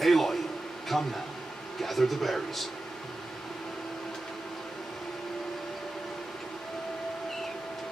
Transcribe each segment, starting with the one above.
Aloy, come now. Gather the berries.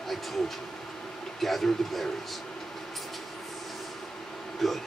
I told you. Gather the berries. Good.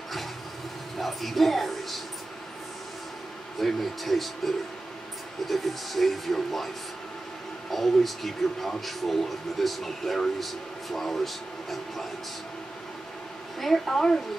Now eat the berries. They may taste bitter, but they can save your life. Always keep your pouch full of medicinal berries, flowers, and plants. Where are we?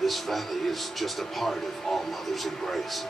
This valley is just a part of All Mother's embrace.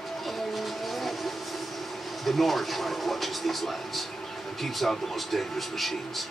The Nora tribe watches these lands and keeps out the most dangerous machines.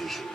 Usually.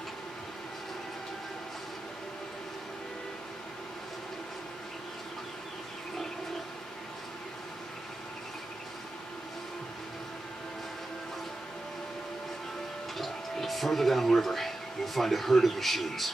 Further downriver, you'll find a herd of machines,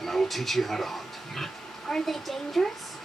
and I will teach you how to hunt. Are they dangerous?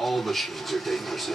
All machines are dangerous.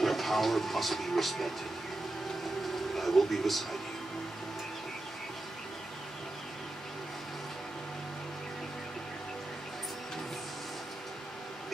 Their power must be respected. I will be beside you.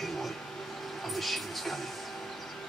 Aloy, a machine's coming.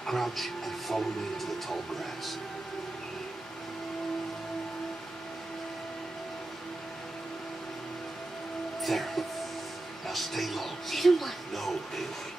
Crouch and follow me into the tall grass. There. Now stay low. Little one. No, Aloy.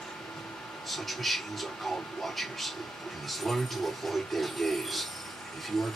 Such machines are called watchers. You must learn to avoid their gaze. If you are...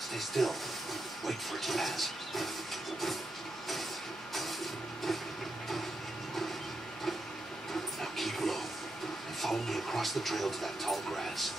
Stay still. Wait for it to pass. Now keep low and follow me across the trail to that tall grass.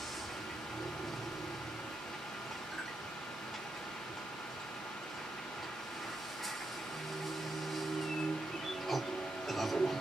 Oh, another one.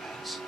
Pass.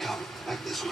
Come, back this way.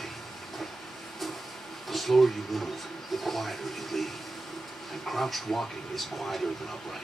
The slower you move, the quieter you lead. And crouched walking is quieter than upright.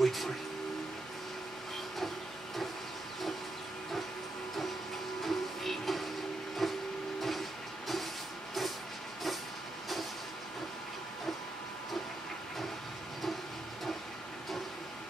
Wait for it.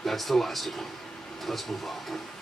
That's the last of them. Let's move on.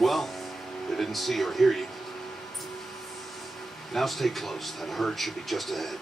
Well. They didn't see or hear you. Now stay close. That herd should be just ahead.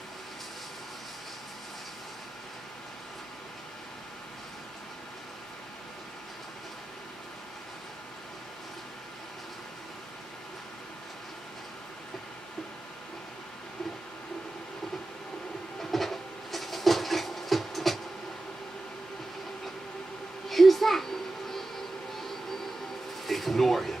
Ignore him.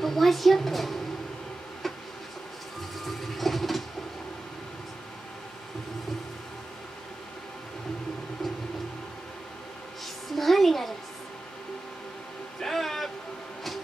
But why's he up there? He's smiling at us. Dad!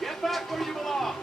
Get back where you belong!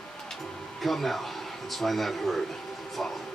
Come now. Let's find that herd. Follow.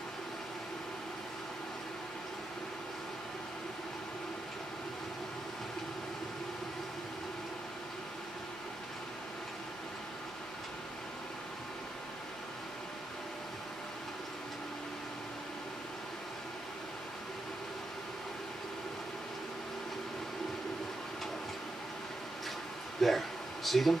There. See them?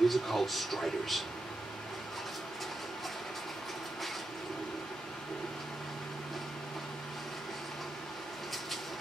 These are called striders.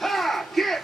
Ha! Get!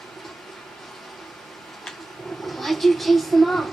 Why'd you chase them off?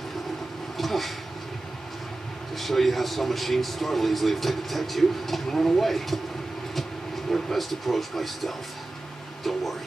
To show you how some machines startle easily if they detect you and run away. They're best approached by stealth. Don't worry.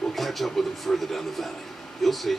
We'll catch up with them further down the valley. You'll see.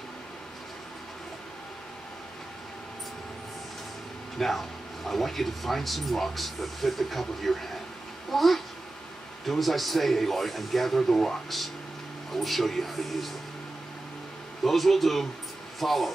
Now, I want you to find some rocks that fit the cup of your hand. Why? Do as I say, Aloy, and gather the rocks. I will show you how to use them. Those will do. Follow.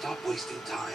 Stop wasting time.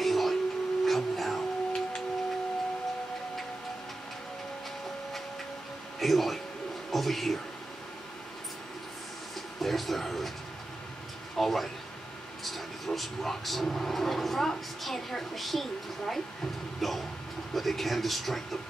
Aloy, come now. Aloy, over here. There's the herd. All right. It's time to throw some rocks. Rocks can't hurt machines, right? No, but they can distract them.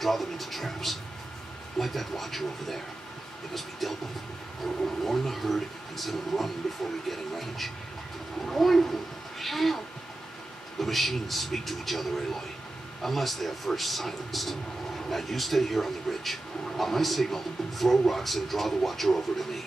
Draw them into traps. Like that watcher over there. They must be dealt with. or we'll Warn the herd and send them running before we get in range. Warn them. How? The machines speak to each other, Aloy. Unless they are first silenced. Now you stay here on the bridge. On my signal, throw rocks and draw the watcher over to me.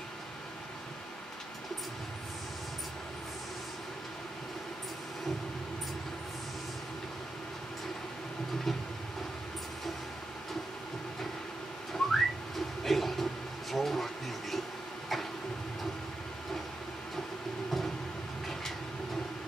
Aloy, throw a rock near me.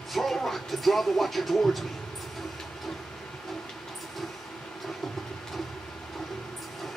Throw a rock to draw the watcher towards me.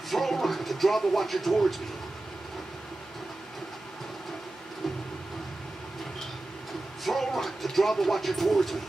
Throw rock to draw the watcher towards me. Throw rock to draw the watcher towards me.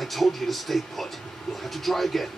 I told you to stay put. You'll have to try again.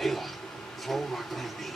Aloy, throw a rock near me.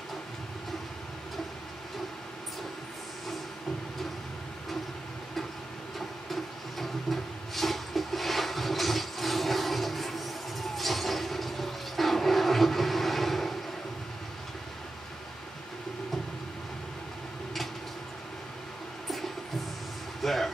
There.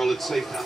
Girl, it's safe now.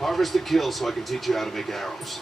Harvest the kill so I can teach you how to make arrows.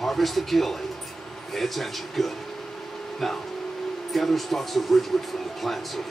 Harvest the kill. Pay attention. Good. Now, gather stalks of ridgewood from the plants there.